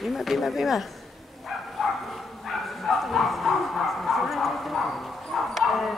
pime, pime, pime.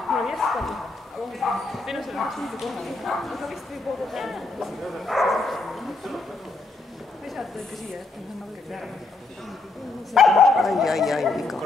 mul on jätkanud. minu sul on sundi kohal. aga vist võib olla ka. või sealt võite siia, et mul on valge järg. ai, ai, ai, viga.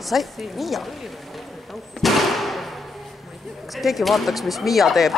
sai, Miia. Kas keegi vaataks, mis Miia teeb?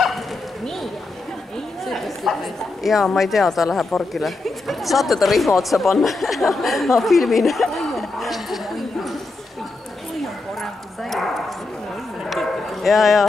jaa, ma ei tea, ta läheb pargile. saate ta rihma otsa panna? ma filmin. ja, ja.